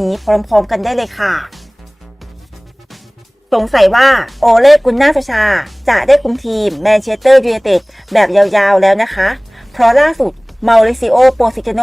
นี้พร้อมๆกันได้เลยค่ะ สงสัยว่าโอเล่กุนนาโซชา จะได้คุมทีมแมนเชสเตอร์ยูไนเต็ดแบบยาวๆแล้วนะคะ เพราะล่าสุดมาริซิโอโปซิเกโน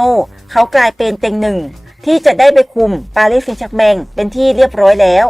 เขากลายเป็นเต็งหนึ่ง ที่จะได้ไปคุมปารีสแซงต์แชร์กแมงเป็นที่เรียบร้อยแล้ว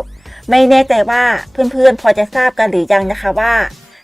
ไม่แน่ใจว่าเพื่อนๆ พอจะทราบกันหรือยังนะคะว่า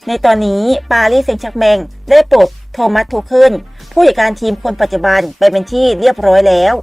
ในตอนนี้ปารีสแซงต์แชร์กแมงได้ปลดโทมัสทูเคิลผู้จัดการทีมคนปัจจุบันไปเป็นที่เรียบร้อยแล้ว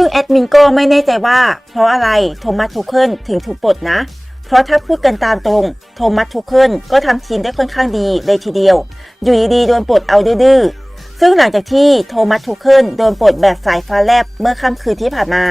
ซึ่งแอดมินก็ไม่แน่ใจว่า เพราะอะไรโทมัสทูเคิลถึงถูกปลดนะ เพราะถ้าพูดกันตามตรงโทมัสทูเคิลก็ทำทีมได้ค่อนข้างดีเลยทีเดียว อยู่ดีๆโดนปลดเอาดื้อซึ่งหลังจากที่โทมัสทูเคิลโดนปลดแบบสายฟ้าแลบเมื่อค่ำคืนที่ผ่านมา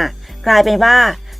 กลายเป็นว่า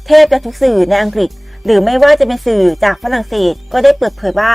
เทพจะทุกสื่อในอังกฤษ หรือไม่ว่าจะเป็นสื่อจากฝรั่งเศสก็ได้เปิดเผยว่า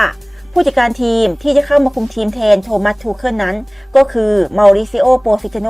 ผู้จัดการทีมที่จะเข้ามาคุมทีมแทนโทมัสทูเคิลนั้น ก็คือมาริซิโอโปซิเกโน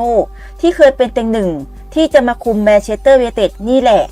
ที่เคยเป็นเต็งหนึ่งที่จะมาคุมแมนเชสเตอร์ยูไนเต็ดนี่แหละ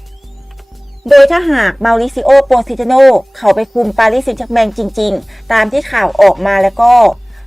โดยถ้าหากมาริซิโอโปซิเกโนเขาไปคุมปารีสแซงต์แชร์กแมงจริง ๆ ตามที่ข่าวออกมาแล้วก็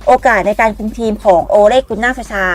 โอกาสในการคุมทีมของโอเลกุนนาซาชา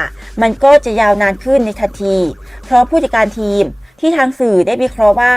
มันก็จะยาวนานขึ้นในทันที เพราะผู้จัดการทีมที่ทางสื่อได้วิเคราะห์ว่า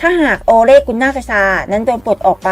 ถ้าหากโอเลกุนนาซาชา นั้นโดนปลดออกไป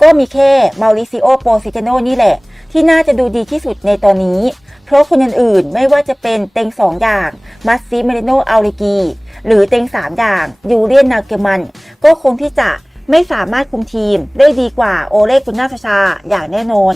ก็มีแค่มาริซิโอโปซิเกโนนี่แหละ ที่น่าจะดูดีที่สุดในตอนนี้ เพราะคนอื่นๆ ไม่ว่าจะเป็นเต็ง 2 อย่างมัสซิเมเรโนอัลริกี หรือเต็ง 3 อย่างยูเรียนนาเกมัน ก็คงที่จะไม่สามารถคุมทีมได้ดีกว่าโอเลกุนนาซาชาอย่างแน่นอน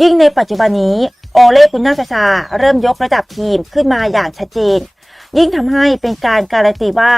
ยิ่งในปัจจุบันนี้โอเลกุนนาซาชาเริ่มยกระดับทีมขึ้นมาอย่างชัดเจน ยิ่งทำให้เป็นการการันตีว่า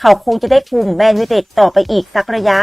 เขาคงจะได้คุมแมนยูเต็ดต่อไปอีกสักระยะ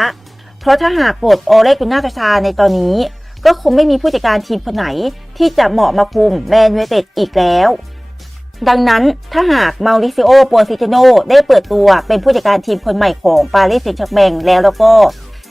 เพราะถ้าหากปลดโอเลกุนนาซาชาในตอนนี้ ก็คงไม่มีผู้จัดการทีมคนไหน ที่จะเหมาะมาคุมแมนยูเต็ดอีกแล้ว ดังนั้นถ้าหากมาริซิโอปัวซิเจโนได้เปิดตัวเป็นผู้จัดการทีมคนใหม่ของปารีสแซงต์แชร์กแมงแล้วแล้วก็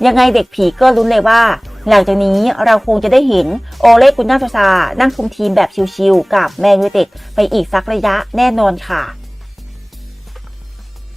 ยังไงเด็กผีก็ลุ้นเลยว่า หลังจากนี้เราคงจะได้เห็นโอเลกุนนาซาชานั่งคุมทีมแบบชิวๆกับแมนยูเต็ดไปอีกสักระยะแน่นอนค่ะ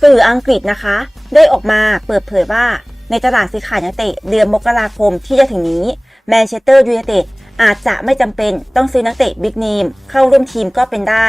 สื่ออังกฤษนะคะ ได้ออกมาเปิดเผยว่าในตลาดซื้อขายนักเตะเดือนมกราคมที่จะถึงนี้แมนเชสเตอร์ยูไนเต็ดอาจจะไม่จำเป็นต้องซื้อนักเตะบิ๊กเนมเข้าร่วมทีมก็เป็นได้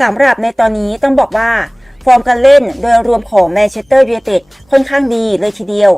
สำหรับในตอนนี้ต้องบอกว่า ฟอร์มการเล่นโดยรวมของแมนเชสเตอร์ยูไนเต็ดค่อนข้างดีเลยทีเดียว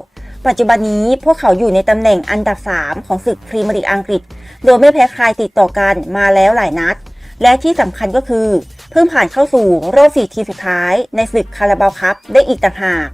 ปัจจุบันนี้พวกเขาอยู่ในตำแหน่งอันดับ 3 ของศึกพรีเมียร์ลีกอังกฤษ โดยไม่แพ้ใครติดต่อกันมาแล้วหลายนัด และที่สำคัญก็คือ เพิ่งผ่านเข้าสู่รอบ 4 ทีมสุดท้ายในศึกคาราบาวคัพได้อีกต่างหาก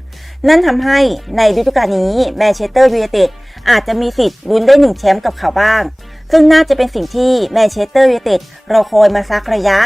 นั่นทำให้ในฤดูกาลนี้แมนเชสเตอร์ยูไนเต็ดอาจจะมีสิทธิ์ลุ้นได้หนึ่งแชมป์กับเขาบ้าง ซึ่งน่าจะเป็นสิ่งที่แมนเชสเตอร์ยูไนเต็ดรอคอยมาสักระยะ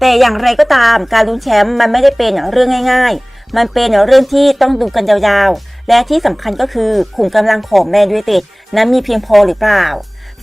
แต่อย่างไรก็ตามการลุ้นแชมป์มันไม่ได้เป็นเรื่องง่าย ๆ มันเป็นเรื่องที่ต้องดูกันยาวๆ และที่สำคัญก็คือขุมกำลังของแมนยูไนเต็ดนั้นมีเพียงพอหรือเปล่า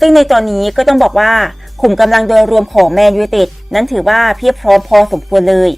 ซึ่งในตอนนี้ก็ต้องบอกว่าขุมกำลังโดยรวมของแมนยูเต็ดนั้นถือว่าเพียบพร้อมพอสมควรเลย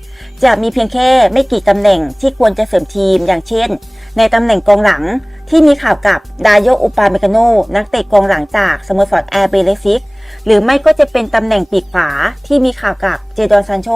จะมีเพียงแค่ไม่กี่ตำแหน่งที่ควรจะเสริมทีมอย่างเช่น ในตำแหน่งกองหลังที่มีข่าวกับดายโยอุปาเมกาโนนักเตะกองหลังจากสโมสรแอร์เบเลซิกหรือไม่ก็จะเป็นตำแหน่งปีกขวาที่มีข่าวกับเจดอนซานโช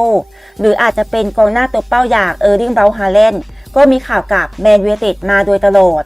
หรืออาจจะเป็นกองหน้าตัวเป้าอย่างเออร์ลิงเบลฮาเลนก็มีข่าวกับแมนยูเต็ดมาโดยตลอด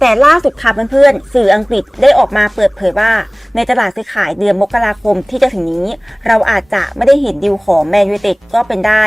แต่ล่าสุดค่ะเพื่อนๆสื่ออังกฤษได้ออกมาเปิดเผยว่า ในตลาดซื้อขายเดือนมกราคมที่จะถึงนี้ เราอาจจะไม่ได้เห็นดิวของแมนยูเต็ดก็เป็นได้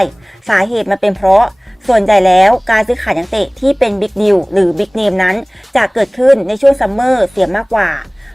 สาเหตุมันเป็นเพราะส่วนใหญ่แล้วการซื้อขายนักเตะที่เป็นบิ๊กดิวหรือบิ๊กเนมนั้น จะเกิดขึ้นในช่วงซัมเมอร์เสียมากกว่า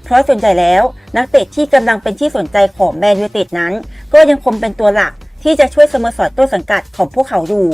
เพราะส่วนใหญ่แล้วนักเตะที่กำลังเป็นที่สนใจของแมนยูเต็ดนั้น ก็ยังคงเป็นตัวหลักที่จะช่วยสโมสรต้นสังกัดของพวกเขาอยู่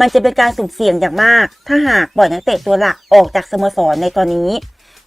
มันจะเป็นการสุ่มเสี่ยงอย่างมาก ถ้าหากปล่อยนักเตะตัวหลักออกจากสโมสรในตอนนี้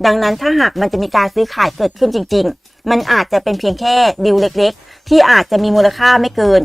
ดังนั้นถ้าหากมันจะมีการซื้อขายเกิดขึ้นจริง ๆ มันอาจจะเป็นเพียงแค่ดิวเล็ก ๆ ที่อาจจะมีมูลค่าไม่เกิน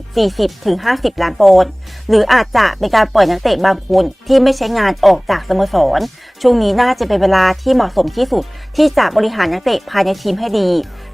40-50 ล้านปอนด์หรืออาจจะเป็นการปล่อยนักเตะบางคนที่ไม่ใช้งานออกจากสโมสร ช่วงนี้น่าจะเป็นเวลาที่เหมาะสมที่สุด ที่จะบริหารนักเตะภายในทีมให้ดี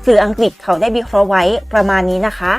สื่ออังกฤษเขาได้วิเคราะห์ไว้ประมาณนี้นะคะ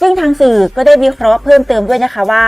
ซึ่งทางสื่อก็ได้วิเคราะห์เพิ่มเติมด้วยนะคะว่า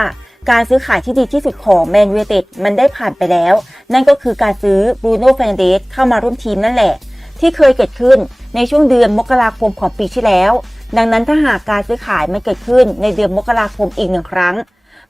การซื้อขายที่ดีที่สุดของแมนยูเต็ดมันได้ผ่านไปแล้ว นั่นก็คือการซื้อบรูโน่เฟรนเดสเข้ามาร่วมทีมนั่นแหละ ที่เคยเกิดขึ้นในช่วงเดือนมกราคมของปีที่แล้ว ดังนั้นถ้าหากการซื้อขายมันเกิดขึ้นในเดือนมกราคมอีกหนึ่งครั้ง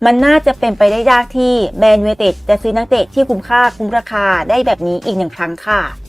มันน่าจะเป็นไปได้ยากที่แมนยูเต็ดจะซื้อนักเตะที่คุ้มค่าคุ้มราคาได้แบบนี้อีกหนึ่งครั้งค่ะ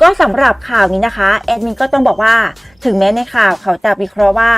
ก็ก็สำหรับข่าวนี้นะคะแอดมินก็ต้องบอกว่าถึงแม้ในข่าวเขาจะวิเคราะห์ว่า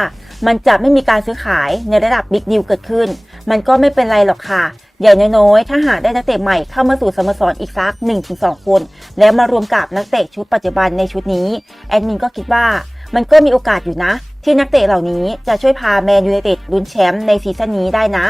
มันจะไม่มีการซื้อขายในระดับบิ๊กดิวเกิดขึ้น มันก็ไม่เป็นไรหรอกค่ะอย่างน้อยๆ ถ้าหากได้นักเตะใหม่เข้ามาสู่สโมสรอีกสัก 1-2 คน แล้วมารวมกับนักเตะชุดปัจจุบันในชุดนี้ แอดมินก็คิดว่ามันก็มีโอกาสอยู่นะ ที่นักเตะเหล่านี้จะช่วยพาแมนยูไนเต็ดลุ้นแชมป์ในซีซั่นนี้ได้นะ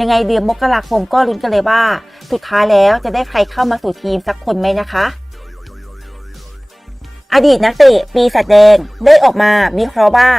ยังไงเดือนมกราคมก็ลุ้นกันเลยว่า สุดท้ายแล้วจะได้ใครเข้ามาสู่ทีมสักคนไหมนะคะ อดีตนักเตะปีศาจแดงได้ออกมาวิเคราะห์ว่า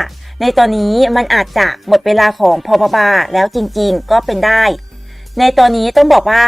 ในตอนนี้มันอาจจะหมดเวลาของพอปบาแล้วจริงๆ ก็เป็นได้ ในตอนนี้ต้องบอกว่า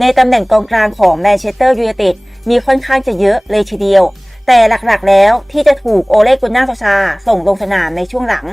ในตำแหน่งกองกลางของแมนเชสเตอร์ยูไนเต็ดมีค่อนข้างจะเยอะเลยทีเดียว แต่หลักๆแล้วที่จะถูกโอเลกุนนาโซชา ส่งลงสนามในช่วงหลัง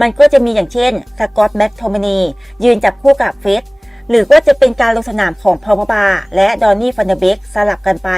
มันก็จะมีอย่างเช่นสกอตแม็กโทมนียืนจับคู่กับเฟสหรือว่าจะเป็นการลงสนามของพอปบาและดอนนี่ฟันเดเบกสลับกันไป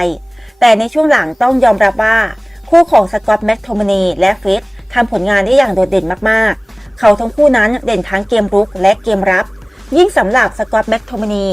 แต่ในช่วงหลังต้องยอมรับว่า คู่ของสกอตแม็กโทมนีและเฟสทำผลงานได้อย่างโดดเด่นมากๆ เขาทั้งคู่นั้นเด่นทั้งเกมรุกและเกมรับ ยิ่งสำหรับสกอตแม็กโทมนี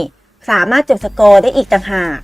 สามารถจบสกอร์ได้อีกต่างหาก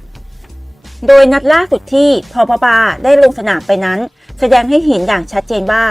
โดยนัดล่าสุดที่พอปบาได้ลงสนามไปนั้น แสดงให้เห็นอย่างชัดเจนว่า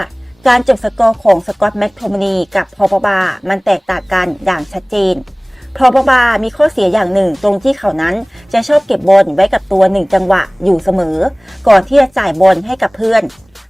การจบสกอร์ของสกอตแม็กโทมนีกับพอปบามันแตกต่างกันอย่างชัดเจน พอปบามีข้อเสียอย่างหนึ่งตรงที่เขานั้นจะชอบเก็บบอลไว้กับตัวหนึ่งจังหวะอยู่เสมอ ก่อนที่จะจ่ายบอลให้กับเพื่อน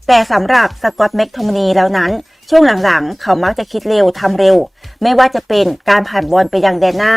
แต่สำหรับสกอตแม็กโทมนีแล้วนั้น ช่วงหลังๆ เขามักจะคิดเร็วทำเร็ว ไม่ว่าจะเป็นการผ่านบอลไปยังแดนหน้า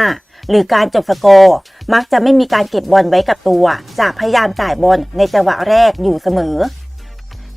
หรือการจบสกอร์มักจะไม่มีการเก็บบอลไว้กับตัวจะพยายามจ่ายบอลในจังหวะแรกอยู่เสมอ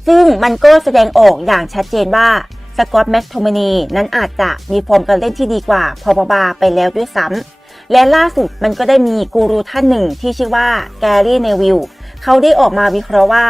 ซึ่งมันก็แสดงออกอย่างชัดเจนว่า สกอตแม็กโทมนีนั้นอาจจะมีฟอร์มการเล่นที่ดีกว่าพอปบาไปแล้วด้วยซ้ำและล่าสุดมันก็ได้มีกูรูท่านหนึ่งที่ชื่อว่าแกรี่เนวิลเขาได้ออกมาวิเคราะห์ว่า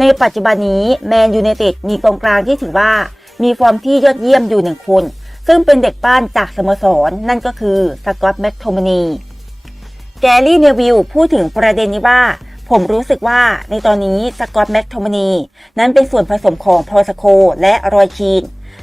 ในปัจจุบันนี้แมนยูไนเต็ดมีกองกลางที่ถือว่า มีฟอร์มที่ยอดเยี่ยมอยู่หนึ่งคน ซึ่งเป็นเด็กป้านจากสโมสรนั่นก็คือสกอตแม็กโทมนีแกรี่เนวิลพูดถึงประเด็นนี้ว่าผมรู้สึกว่าในตอนนี้สกอตแม็กโทมนีนั้นเป็นส่วนผสมของพอสโคและรอยคีน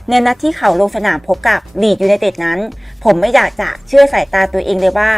ในนัดที่เขาลงสนามพบกับลีดยูไนเต็ดนั้น ผมไม่อยากจะเชื่อสายตาตัวเองเลยว่า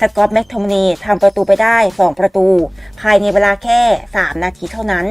สกอตแม็กโทมนีทำประตูไปได้ 2 ประตู ภายในเวลาแค่ 3 นาทีเท่านั้น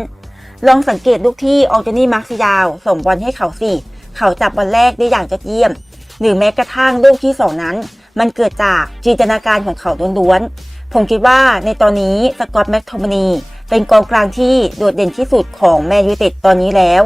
ลองสังเกตลูกที่ออร์เจนี่มาร์ซิยาว ส่งบอลให้เขาสิเขาจับบอลแรกได้อย่างยอดเยี่ยม หรือแม้กระทั่งลูกที่สองนั้น มันเกิดจากจินตนาการของเขาล้วนๆ ผมคิดว่าในตอนนี้สกอตแม็กโทมนีเป็นกองกลางที่โดดเด่นที่สุดของแมนยูเต็ดตอนนี้แล้ว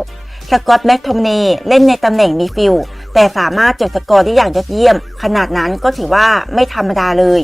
สกอตแม็กโทมเนีเล่นในตำแหน่งมีฟิลด์แต่สามารถจบสกอร์ได้อย่างยอดเยี่ยม ขนาดนั้นก็ถือว่าไม่ธรรมดาเลย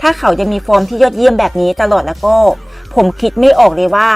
ถ้าเขาจะมีฟอร์มที่ยอดเยี่ยมแบบนี้ตลอดแล้วก็ ผมคิดไม่ออกเลยว่า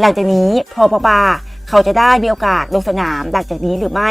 หลังจากนี้พอปบาเขาจะได้มีโอกาสลงสนามหลังจากนี้หรือไม่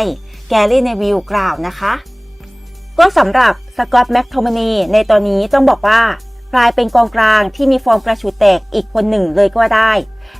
แกรี่เนวิลกล่าวนะคะ ก็สำหรับสกอตแม็กโทมเนีในตอนนี้ต้องบอกว่ากลายเป็นกองกลางที่มีฟอร์มกระชูดแตกอีกคนหนึ่งเลยก็ได้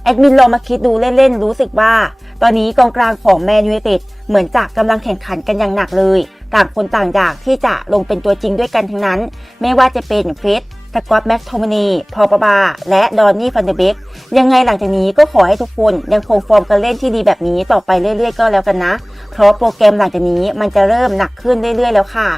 แอดมินลองมาคิดดูเล่นๆ รู้สึกว่า ตอนนี้กองกลางของแมนยูไนเต็ดเหมือนจะกำลังแข่งขันกันอย่างหนักเลย ต่างคนต่างอยากที่จะลงเป็นตัวจริงด้วยกันทั้งนั้น ไม่ว่าจะเป็นเฟสสกอตแม็กโทมนีพอปบา และดอนนี่ฟันเดเบกยังไงหลังจากนี้ก็ขอให้ทุกคนยังคงฟอร์มการเล่นที่ดีแบบนี้ต่อไปเรื่อยๆ ก็แล้วกันนะ เพราะโปรแกรมหลังจากนี้มันจะเริ่มหนักขึ้นเรื่อยๆ แล้วค่ะ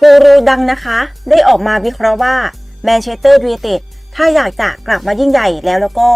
กูรูดังนะคะ ได้ออกมาวิเคราะห์ว่าแมนเชสเตอร์ยูไนเต็ด ถ้าอยากจะกลับมายิ่งใหญ่แล้วแล้วก็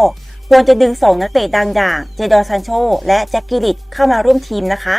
ควรจะดึง2นักเตะดังอย่างเจดอนซานโชและแจ็คกิลิตเข้ามาร่วมทีมนะคะ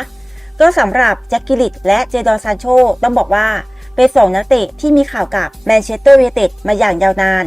ก็สำหรับแจ็คกิลิตและเจดอนซานโชต้องบอกว่าเป็น2นักเตะที่มีข่าวกับแมนเชสเตอร์ยูไนเต็ดมาอย่างยาวนาน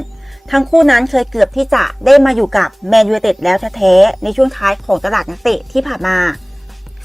ทั้งคู่นั้นเคยเกือบที่จะได้มาอยู่กับแมนยูไนเต็ดแล้วแท้ๆในช่วงท้ายของตลาดนักเตะที่ผ่านมา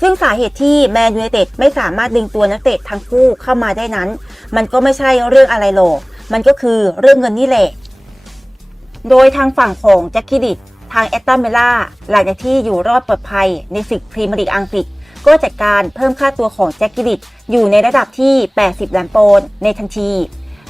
ซึ่งสาเหตุที่แมนยูไนเต็ดไม่สามารถดึงตัวนักเตะทั้งคู่เข้ามาได้นั้น มันก็ไม่ใช่เรื่องอะไรหรอก มันก็คือเรื่องเงินนี่แหละ โดยทางฝั่งของแจ็คกิดิตทางแอตตันเมล่าหลังจากที่อยู่รอดปลอดภัยในศึกพรีเมียร์ลีกอังกฤษ ก็จัดการเพิ่มค่าตัวของแจ็คกิดิตอยู่ในระดับที่ 80 ล้านปอนด์ในทันที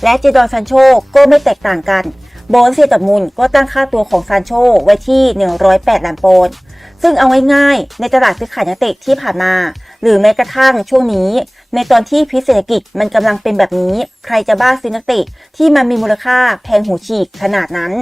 และเจดอนซานโชก็ไม่แตกต่างกัน โบนเซียตอร์มุนก็ตั้งค่าตัวของซานโชไว้ที่ 108 ล้านปอนด์ซึ่งเอาง่ายๆในตลาดซื้อขายนักเตะที่ผ่านมา หรือแม้กระทั่งช่วงนี้ ในตอนที่พิเศรษฐกิจมันกำลังเป็นแบบนี้ ใครจะบ้าซื้อนักเตะที่มันมีมูลค่าแพงหูฉีกขนาดนั้น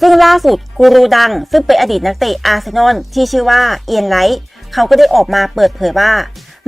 ซึ่งล่าสุดกูรูดัง ซึ่งเป็นอดีตนักเตะอาร์เซนอลที่ชื่อว่าเอียนไลท์เขาก็ได้ออกมาเปิดเผยว่า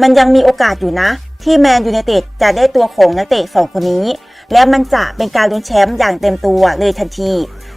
มันยังมีโอกาสอยู่นะ ที่แมนยูไนเต็ดจะได้ตัวของนักเตะสองคนนี้ และมันจะเป็นการลุ้นแชมป์อย่างเต็มตัวเลยทันที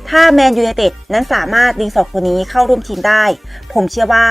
ถ้าแมนยูไนเต็ดนั้นสามารถดึงสองคนนี้เข้าร่วมทีมได้ ผมเชื่อว่า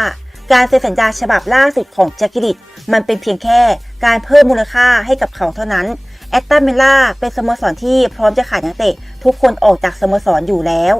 การเซ็นสัญญาฉบับล่าสุดของแจ็คกิลิตมันเป็นเพียงแค่การเพิ่มมูลค่าให้กับเขาเท่านั้น แอตตันเมล่าเป็นสโมสรที่พร้อมจะขายนักเตะ ทุกคนออกจากสโมสรอยู่แล้ว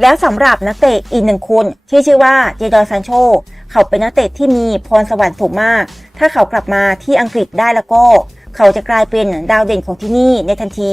แล้วสำหรับนักเตะอีกหนึ่งคนที่ชื่อว่าเจดอนซานโชเขาเป็นนักเตะที่มีพรสวรรค์สูงมาก ถ้าเขากลับมาที่อังกฤษได้แล้วก็ เขาจะกลายเป็นดาวเด่นของที่นี่ในทันที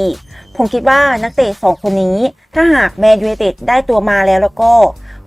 ผมคิดว่านักเตะสองคนนี้ ถ้าหากแมนยูไนเต็ดได้ตัวมาแล้วแล้วก็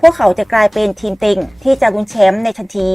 พวกเขาจะกลายเป็นทีมเต็งที่จะลุ้นแชมป์ในทันที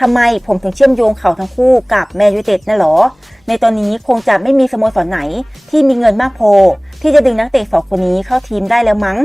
ทำไมผมถึงเชื่อมโยงเขาทั้งคู่กับแมนยูเต็ดนะหรอ ในตอนนี้คงจะไม่มีสโมสรไหนที่มีเงินมากพอที่จะดึงนักเตะสองคนนี้เข้าทีมได้แล้วมั้ง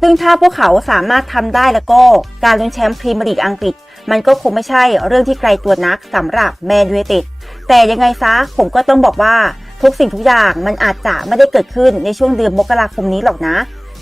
ซึ่งถ้าพวกเขาสามารถทำได้แล้วก็การลุ้นแชมป์พรีเมียร์ลีกอังกฤษ มันก็คงไม่ใช่เรื่องที่ไกลตัวนักสำหรับแมนยูเต็ดแต่ยังไงซะผมก็ต้องบอกว่าทุกสิ่งทุกอย่างมันอาจจะไม่ได้เกิดขึ้นในช่วงเดือนมกราคมนี้หรอกนะ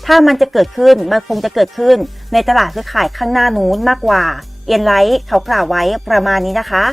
ถ้ามันจะเกิดขึ้นมันคงจะเกิดขึ้น ในตลาดซื้อขายข้างหน้านู้นมากกว่า เอียนไลท์เขากล่าวไว้ประมาณนี้นะคะ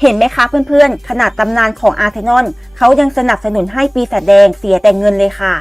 เห็นไหมคะเพื่อนๆ ขนาดตำนานของอาร์เทนอลเขายังสนับสนุนให้ปีศาจแดงเสียแต่เงินเลยค่ะ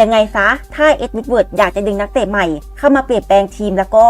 ยังไงซะ ถ้าเอ็ดวิดเวิร์ดอยากจะดึงนักเตะใหม่ เข้ามาเปลี่ยนแปลงทีมแล้วก็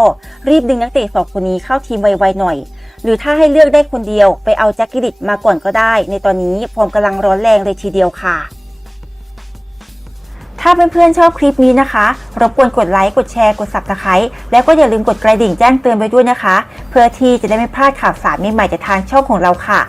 รีบดึงนักเตะสองคนนี้เข้าทีมไวๆหน่อย หรือถ้าให้เลือกได้คนเดียวไปเอาแจ็คกิลิตมาก่อนก็ได้ ในตอนนี้ฟอร์มกำลังร้อนแรงเลยทีเดียวค่ะ ถ้าเพื่อนๆชอบคลิปนี้นะคะ รบกวนกดไลค์ กดแชร์ กด subscribe แล้วก็อย่าลืมกดกระดิ่งแจ้งเตือนไปด้วยนะคะ เพื่อที่จะได้ไม่พลาดข่าวสารใหม่ๆจากทางช่องของเราค่ะ